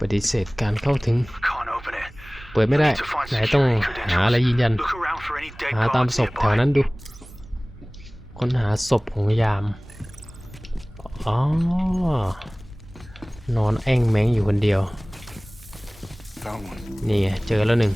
ปฏิเสธการเข้าถึง Can't open it. เปิดไม่ได้ Need to find ไหนต้อง security หาอะไรยืนยัน Look around for any dead หาตาม guards ศพแถว nearby. นั้นดู ค้นหาศพของยาม อ๋อ นอนแอ่งแมงอยู่คนเดียว Found one. นี่ไงเจอแล้วหนึ่ง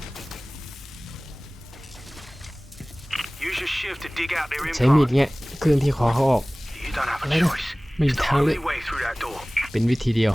Use your shift to dig out their ใช้มีด implant. เงี้ยเคลื่อนที่คอเขาออก You don't have a Later. choice. ไม่มี It's the ทางเลือก only way through that door. เป็นวิธีเดียว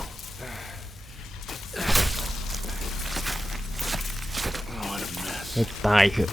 Oh, what a mess. ให้ตายเถอะ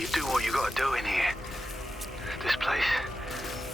You do what you gotta do in here. This place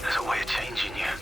has a way of changing you.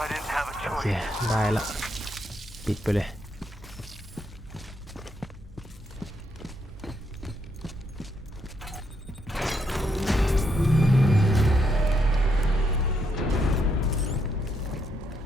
I didn't have a โอเค choice. ได้ละ ปิดไปเลย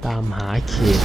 ตามหาเขต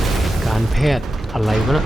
การแพทย์อะไรวะนะ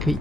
เฮ้ย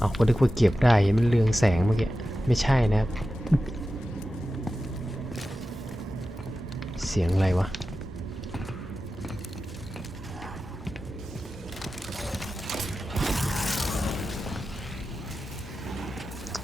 เอาก็นึกว่าเก็บได้เห็นมันเรืองแสงเมื่อกี้ไม่ใช่นะครับ เสียงอะไรวะ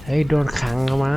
เฮ้ยโดนขังเข้ามา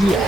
เหี้ย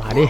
มาดิ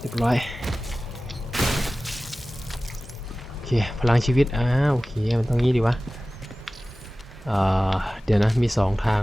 เรียบร้อยโอเค พลังชีวิต อ้าโอเค มันต้องงี้ดีวะเอ่อเดี๋ยวนะ มีสองทาง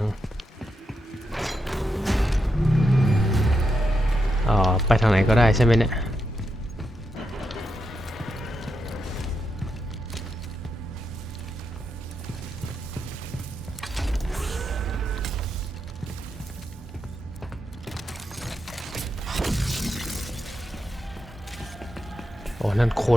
อ่อไปทางไหนก็ได้ใช่ไหมเนี่ย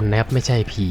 นั่นคนนะครับ ไม่ใช่ผี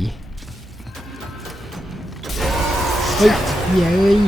เฮ้ยเย้ย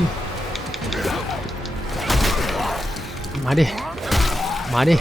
มาดิ มาดิ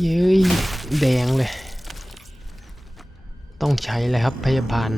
เย้ย แดงเลย ต้องใช้เลยครับพยาบาล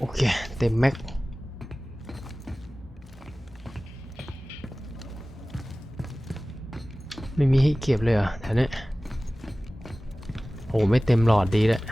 โอ เต็มแม็กไม่มีให้เก็บเลยเหรอะแถวนี้โอ้ไม่เต็มหลอดดีแล้ว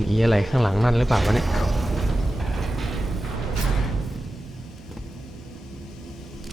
มีอะไรข้างหลังนั่นหรือเปล่าวะเนี่ย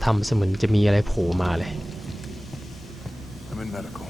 ทำเสมือนจะมีอะไรโผล่มาเลย I'm in medical.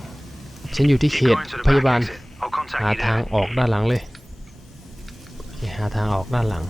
ฉันอยู่ที่เข Keep ต going to the พ back ยาบาล exit. I'll contact หา you ทาง there. ออกด้านหลังเลยโอเคหาทางออกด้านหลัง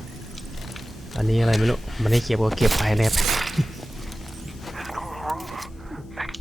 อันนี้อะไรไม่รู้ มันให้เก็บก็เก็บไปนะครับ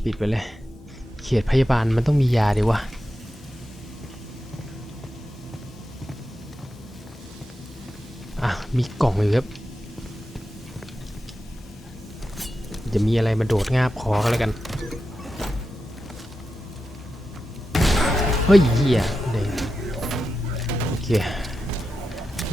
ปิดไปเลย เขตพยาบาลมันต้องมียาดิวะอะมีกล่องอยู่ครับ มีอะไรมาโดดงาบคอก็แล้วกัน เฮ้ยเหี้ยเด็กโอเค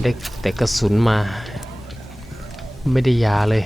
ได้แต่กระสุนมา ไม่ได้ยาเลย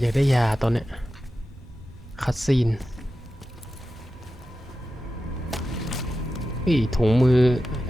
อยากได้ยาตอนเนี้ยคัสซีนอีถุงมือ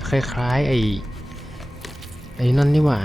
คล้ายๆ ไอ้ไอ้นั่นนี่ว่า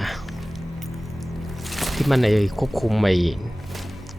ที่มันไอ้ควบคุมไอ้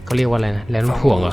เขาเรียกว่าอะไรนะแลนด์ห่วงเห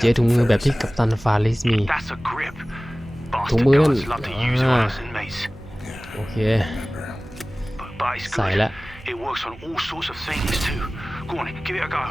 เจ๊ถุงมือแบบที่กัปตันฟาริสมี ถุงมือนั่นโอเค ใส่ละ It works on all sorts of things too. Go on, give it a go.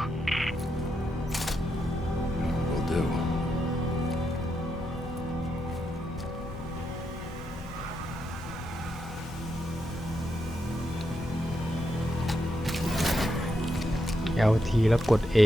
LT แล้วกด A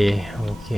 โอเค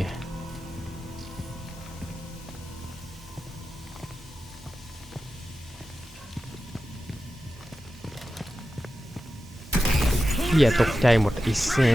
อย่าตกใจหมดไอ้แซ่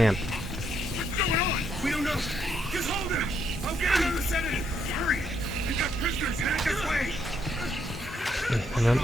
นั้น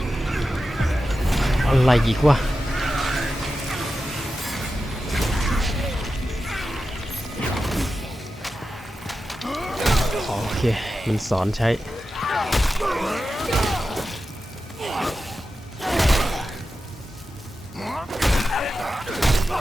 อะไรอีกวะ มันสอนใช้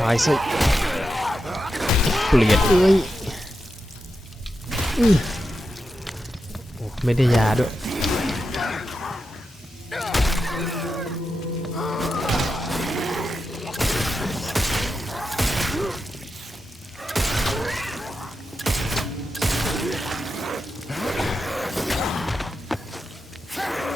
ตายสิเปลี่ยนเอ้ยอไม่ได้ยาด้วย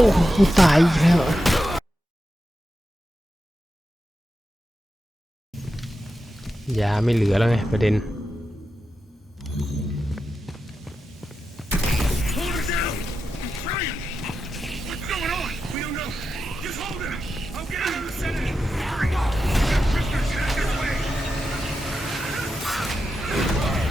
อ้กูตายอีกแล้วยาไม่เหลือแล้วไงประเด็น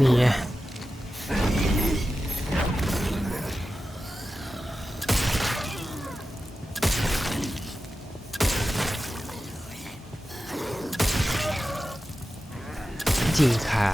นี่ไงจิงขา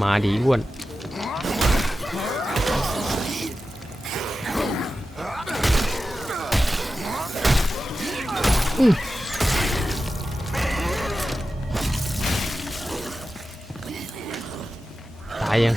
มาดีอ้วนตายยัง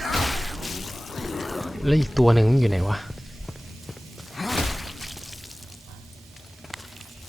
แล้วอีกตัวหนึ่งอยู่ไหนวะ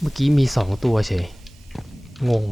เมื่อกี้มีสองตัวเฉย งง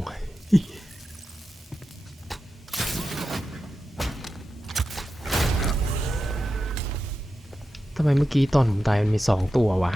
ทำไมเมื่อกี้ตอนผมตายมันมีสองตัววะ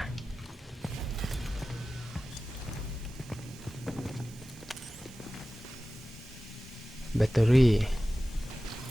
แบตเตอรี่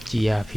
GRP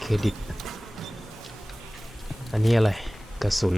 เครดิต อันนี้อะไร กระสุน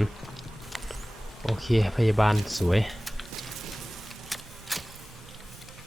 โอเค พยาบาลสวย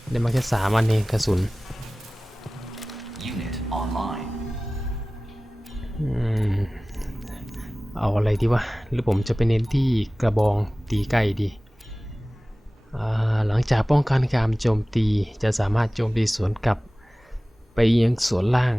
ได้มาแค่สามอันเองกระสุน Unit online. อืมเอาอะไรดีวะ หรือผมจะไปเน้นที่กระบองตีไก่ดีอ่าหลัง จากป้องกันการโจมตีจะสามารถโจมตีสวนกลับ ไปยังส่วนล่าง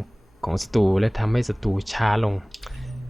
ของศัตรูและทำให้ศัตรูช้าลง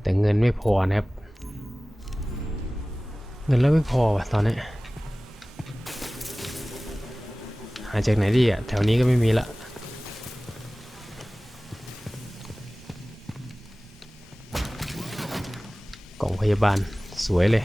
แต่เงินไม่พอนะครับ เงินแล้วไม่พอว่ะตอนนี้หาจากไหนดีอะแถวนี้ก็ไม่มีละกล่องพยาบาลสวยเลย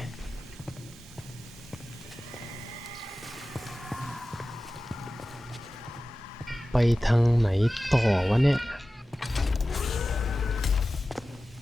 ไปทางไหนต่อวะเนี่ย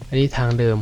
อันนี้ทางเดิม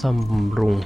สำรุง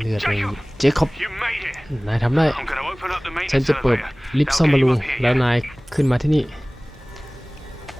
เลือดเลยเจคอบ You made it. นายทำได้ I'm gonna open up the ฉัน maintenance จะเปิด elevator. ลิฟต์ That'll ซ่อม get บำรุ you ง up here. แล้วนายขึ้นมาที่นี่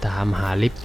ตามหาลิฟต์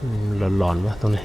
อืมหลอนๆวะตรงนี้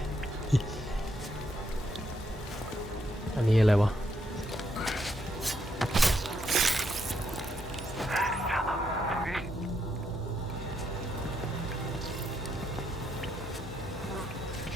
อันนี้อะไรวะ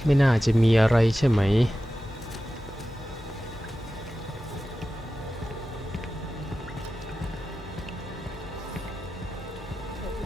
ไม่น่าจะมีอะไรใช่ไหม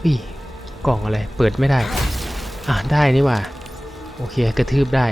อีกล่องอะไร เปิดไม่ได้ อะ ได้นี่ว่า โอเค กระทืบได้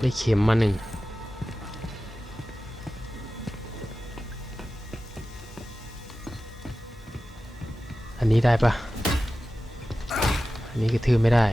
ได้เข็มมาหนึ่งอันนี้ได้ปะอันนี้กระทืบไม่ได้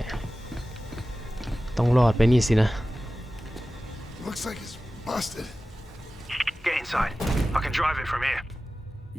ต้องรอดไปนี่สินะ Looks like it's busted. Get inside. I can drive it from here.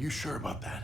You sure about that?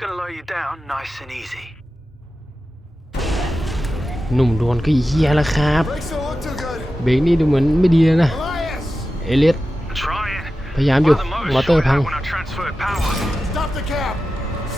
Gonna lower you down nice and easy. หนุ่มโดนก็อีเหี้ยแล้วครับ Brakes don't look too good. เบรกนี่ดูเหมือนไม่ดีเลยนะ Elias! เอเลียส I'm trying. พยายามอ One ยู่ of the มอ motors เตอร์ shorted พัง out when I transferred power. Stop the cab!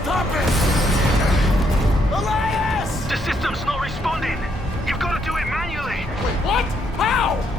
Stop it!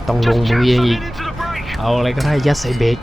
ต้องล Just งมื jam อเองอีก something into the brake. เอาอะไรก็ได้ยัดใส่เบรก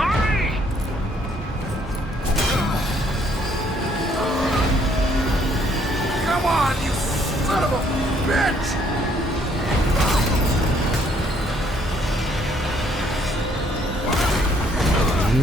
Hurry! Come on, you son of a bitch!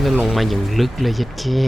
มันลงมาอย่างลึกเลยยัดเข้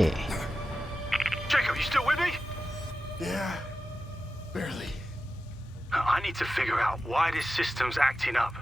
Jacob, you still with me? Yeah, barely. I need to figure out why this system's acting up.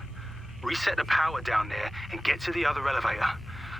Reset the power down there and get to the other elevator.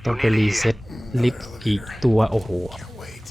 ต้อง You're ไป nearly รี here. เซ็ตลิฟต์อีกตัว โอ้โห Can't wait.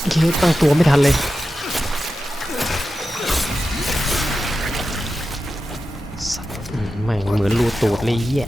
โอเคตั้งตัวไม่ทันเลย สัตว์อืมไม่งเหมือนรูตูดเลยเหี้ย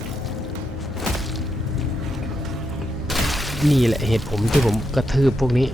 นี่แหละเหตุผมที่ผมกระทืบพวกนี้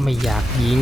ไม่อยากยิง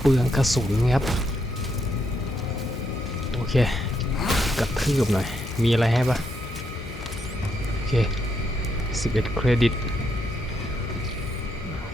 เปลืองกระสุนครับ โอเค กระทืบหน่อย มีอะไรให้ปะโอเค 11 เครดิต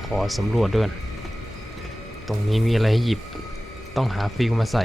ขอสำรวจด้วย ตรงนี้มีอะไรให้หยิบ ต้องหาฟิลมาใส่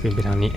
ขึ้นไปทางนี้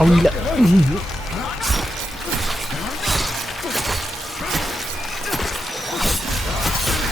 เอาอีกแล้วอื้อหือ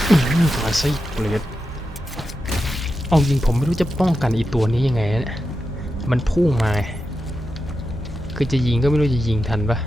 อื้อหือตายสิเลือดเอายิงผมไม่รู้จะป้องกันอีตัวนี้ยังไงนะเนี่ยมันพุ่งมา คือจะยิงก็ไม่รู้จะยิงทันปะ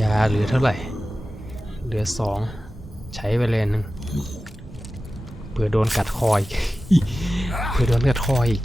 ยาเหลือเท่าไหร่ เหลือสอง ใช้ไปเลยอันหนึ่ง เผื่อโดนกัดคออีกเผื่อโดนกัดคอยอีก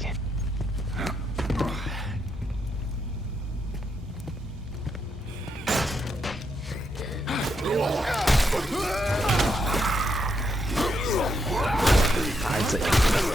ตายสิ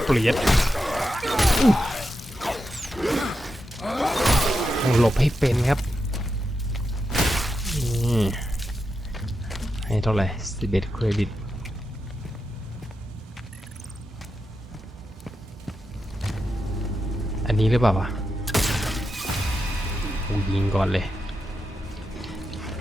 เปลี่ยนต้องหลบให้เป็นครับนี่ให้เท่าไหร่11เครดิต หรือเปล่าวะกูยิงก่อนเลย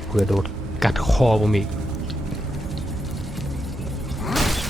เผื่อโดนกัดคอผมอีก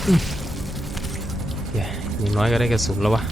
อืมเดี๋ยวอย่างน้อยก็ได้กระสุนแล้ววะ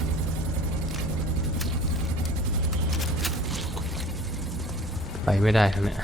ไปไม่ได้ทั้งนี้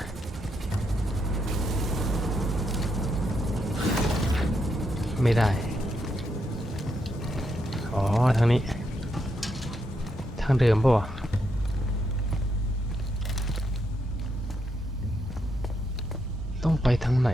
ไม่ได้ อ๋อ ทางนี้างเดิมป่ะวะต้องไปทางไหน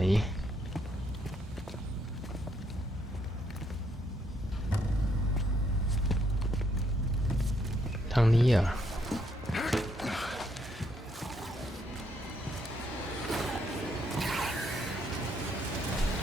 ทางนี้เหรอ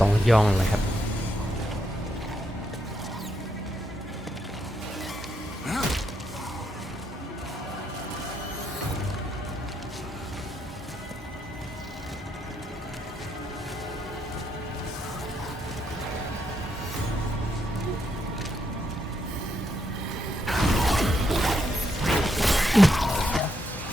ต้องย่องเลยครับ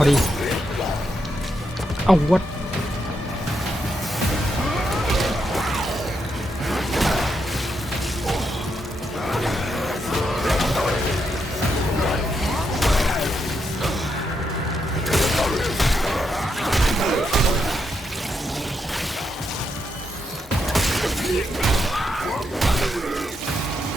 พอดี เอาวัด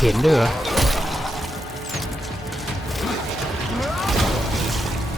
เห็นด้วยเหรอ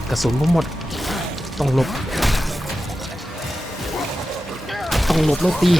กระสุนผมหมด ต้องหลบ ต้องหลบแล้วตี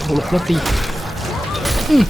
ต้องหลบแล้วตีอืม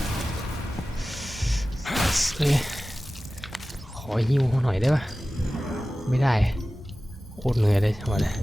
ขอหิวหน่อยได้ปะไม่ได้ โคตรเหนื่อยเลยจังหวะเนี้ย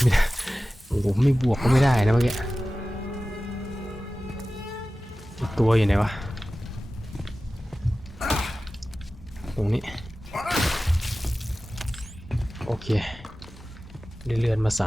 ไม่ได้โอ้โหไม่บวกก็ไม่ได้นะเมื่อกี้ ตัวอยู่ไหนวะ ตรงนี้ โอเคเลื่อนมา 35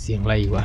เสียงอะไรอีกวะ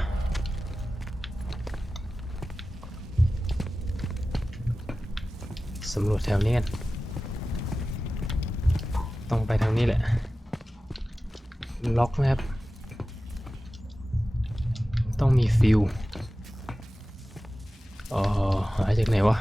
สำรวจแถวนี้กันต้องไปทางนี้แหละ ล็อกนะครับ ต้องมีฟิว อ๋อหาจากไหนวะ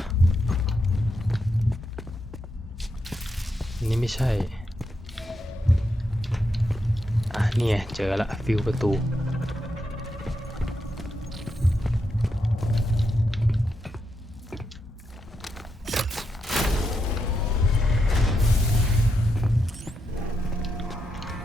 อันนี้ไม่ใช่ อะนี่เจอละฟิวประตู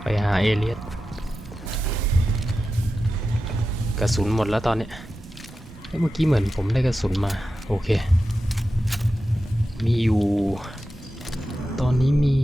ไปหาเอเลียสกระสุนหมดแล้วตอนเนี้ย เมื่อกี้เหมือนผมได้กระสุนมา โอเค มีอยู่ ตอนนี้มี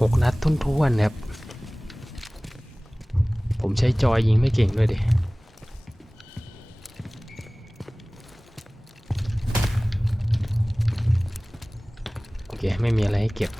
หกนัดทุ่นท้วนครับ ผมใช้จอยยิงไม่เก่งด้วยดิโอเค ไม่มีอะไรให้เก็บ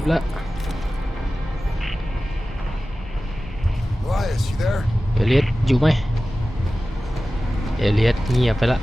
ลิฟ chute. ต์แล้ว Elias, you there? เอเลียสอยู่ไหมเอเลียสเงียบไปละ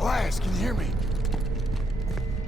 Elias, can you hear me?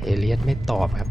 เอเลียสไม่ตอบครับ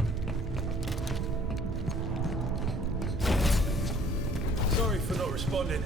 for not responding.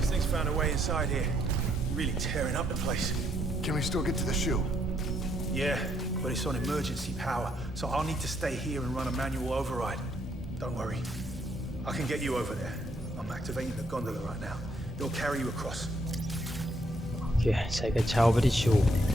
This thing's found a way inside here. Really tearing up the place. Can we still get to the shoe? Yeah, but it's on emergency power, so I'll need to stay here and run a manual override. Don't worry. I can get you over there. I'm activating the gondola right now. It'll carry you across. โอเค ใช้กระเช้าไปที่ชู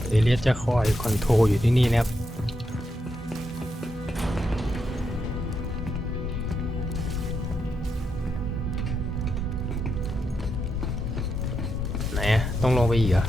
เอเลียสจะคอยคอนโทรลอยู่ที่นี่นะครับ ต้องลงไปอีกเหรอ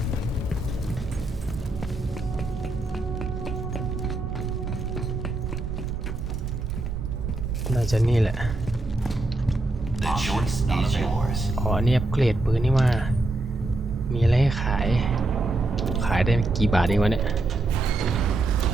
น่าจะนี่แหละ The choice is yours. อ๋อเนี่ยเกรดปืนนี่มา มีอะไรให้ขาย ขายได้กี่บาทเองวะเนี่ย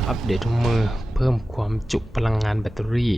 อัปเดตทุกมือ เพิ่มความจุพลังงานแบตเตอรี่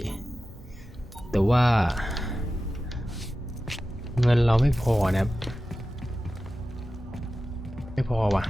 แต่ว่า เงินเราไม่พอนะครับ พอว่ะ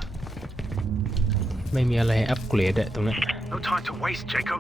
ไม่มีอะไรให้อัปเกรดอะตรงนั้น No time to waste, Jacob.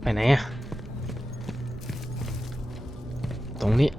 ไปไหนอะตรงนี้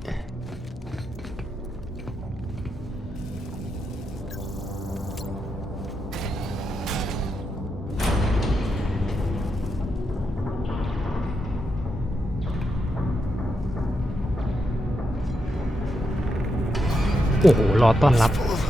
โอ้โห รอต้อนรับ Full of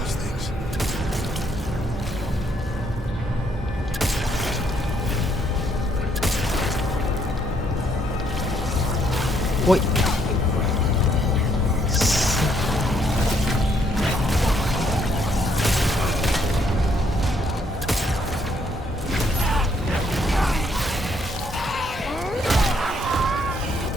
อ้ย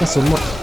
กระสุนหมด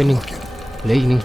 ไปหนึ่งเหลืออีกหนึ่ง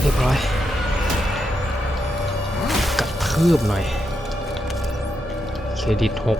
เรียบร้อยกระทืบหน่อยเครดิตหก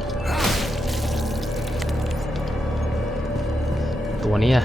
ตัวนี้ย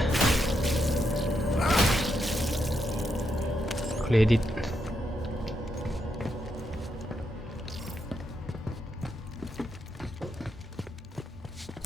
เครดิต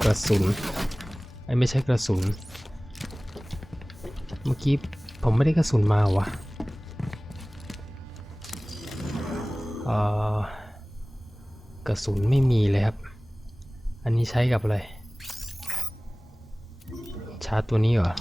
กระสุนไอ้ไม่ใช่กระสุน เมื่อกี้ผมไม่ได้กระสุนมาวะเอ่อกระสุนไม่มีเลยครับ อันนี้ใช้กับอะไร ชาร์จตัวนี้เหรอ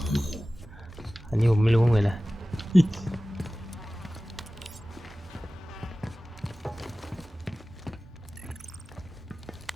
อันนี้ผมไม่รู้เลยนะ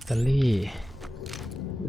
แบตเตอรี่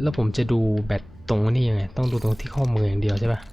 แล้วผมจะดูแบตตรงนี้ยังไง ต้องดูตรงที่ข้อมืออย่างเดียวใช่ปะโ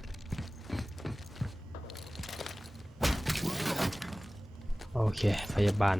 เค พยาบาล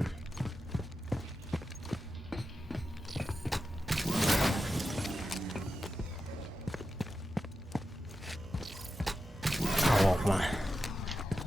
เอาออกมา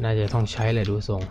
น่าจะต้องใช้เลยดูทรง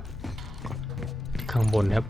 ข้างบนครับ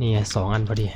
นี่สองอันพอดี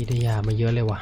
เฮ้ยได้ยามาเยอะเลยว่ะ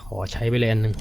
ขอใช้ไปเลยอันหนึ่ง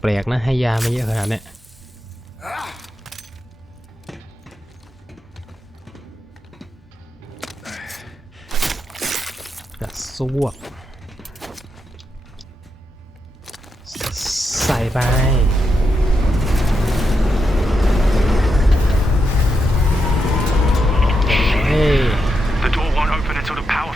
แปลกๆนะให้ยามาเยอะขนาดเนี้ยกระซวกใส่ไป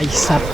ไอสัตว์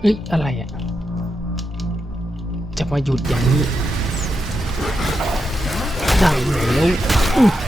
เอ้ย อะไรอะ จะมาหยุดอย่างนี้ ได้แล้ว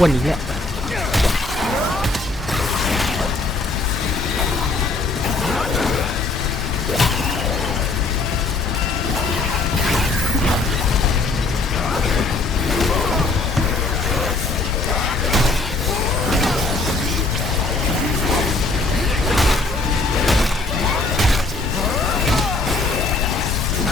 อีอ้วนอีกแล้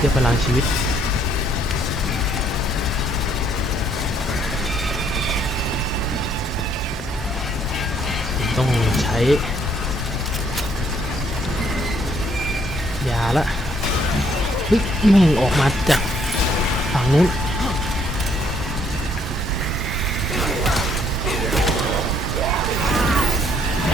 ด้วยพลังชีวิต ผมต้องใช้ ยาละเฮ้ยแม่งออกมาจากฝั่งนู้นกัน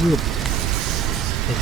คืบเอ็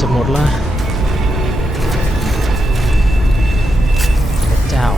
จะหมดละพระเจ้า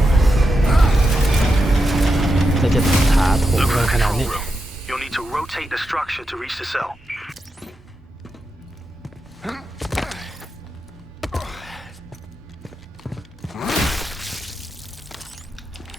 เราจะถาโถม Look กัน for ข the นาด control นี้ room. You'll need to rotate the structure to reach the cell.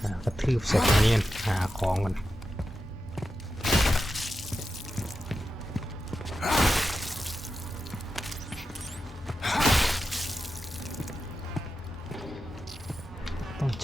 อ่ากระทืบศพอันนี้กันหาของกัน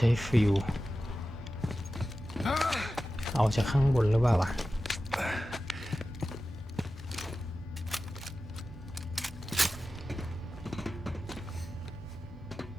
ช้ฟิว เอาจากข้างบนหรือเปล่าวะ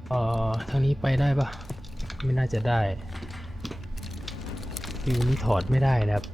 เอ่อทางนี้ไปได้ปะไม่น่าจะได้ฟิวนี่ถอดไม่ได้นะครับ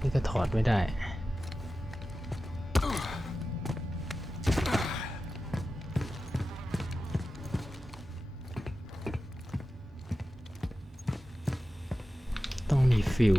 นี่ก็ถอดไม่ได้ ฟิว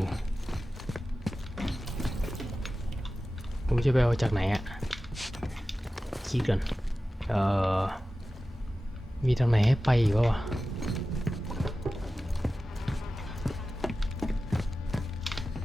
ผมจะไปเอาจากไหนอะคิดก่อน เอ่อ มีทางไหนให้ไปอีกปะวะ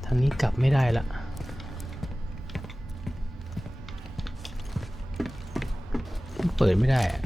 ทางนี้กลับไม่ได้ละเปิดไม่ได้อะ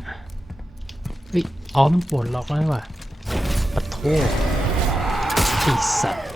เฮ้ย อ๋อ มันปลดล็อกแล้วว่ะปะโทไอสัตว์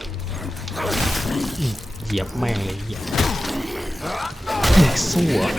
เหยียบแม่งเลยเหยียบเด็กสู้อะ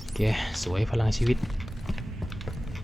โอเคสวยพลังชีวิต